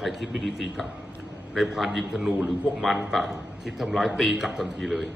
ใครคิดไม่ดีตีกลับ ในพรานยิงธนูหรือพวกมันต่างคิดทำร้ายตีกลับทันทีเลย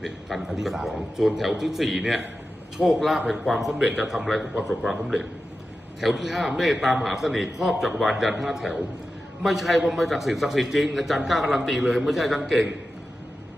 เนี่ยการคุมกันของส่วนแถวที่สี่เนี่ย โชคลาภแห่งความสำเร็จจะทำอะไรก็ประสบความสำเร็จ แถวที่ห้าเมตตามหาเสน่ห์ครอบจักรวาลยันห้าแถว ไม่ใช่ว่าไม่ศักดิ์สิทธิ์ศักดิ์สิทธิ์จริงอาจารย์กล้าการันตีเลย ไม่ใช่อาจารย์เก่ง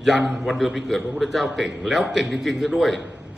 ยันวันเดือนปีเกิดพระพุทธเจ้าเก่ง แล้วเก่งจริงๆซะด้วย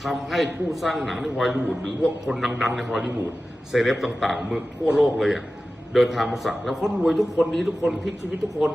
ทำให้ผู้สร้างหนังในฮอลลีวูดหรือว่าคนดังๆในฮอลลีวูดเซเลบต่างๆเมืองทั่วโลกเลยอะ เดินทางมาสักแล้วเขารวยทุกคนดีทุกคนพลิกชีวิตทุกคน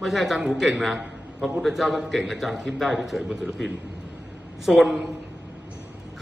ไม่ใช่อาจารย์หนูเก่งนะพระพุทธเจ้าท่านเก่งอาจารย์คิดได้เฉยๆเหมือนศิลปินส่วน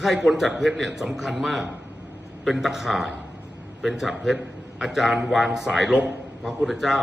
ให้คนจัดเพชรเนี่ยสำคัญมาก เป็นตะข่าย เป็นจัดเพชร อาจารย์วางสายลบพระพุทธเจ้า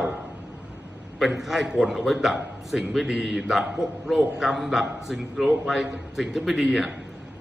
เป็นค่ายกลเอาไว้ดักสิ่งไม่ดี ดักพวกโรคกรรม ดักสิ่งโรคไปสิ่งที่ไม่ดีอะ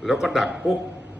แล้วก็ดักพวก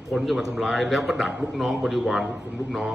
คนจะมาทำร้าย แล้วก็ดักลูกน้องบริวารควบคุมลูกน้อง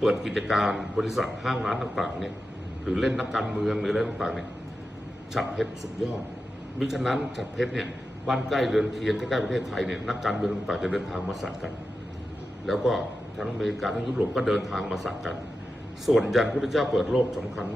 เปิดกิจการบริษัทห้างร้านต่างๆเนี่ยหรือเล่นนักการเมืองหรืออะไรต่างๆเนี่ยฉับเพชรสุดยอดมิฉะนั้นฉับเพชรเนี่ยบ้านใกล้เรือนเคียงใกล้ๆประเทศไทยเนี่ยนักการเมืองต่างๆจะเดินทางมาสักกัน แล้วก็ทั้งอเมริกาทั้งยุโรปก็เดินทางมาสักกัน ส่วนยันพุทธเจ้าเปิดโลกสำคัญ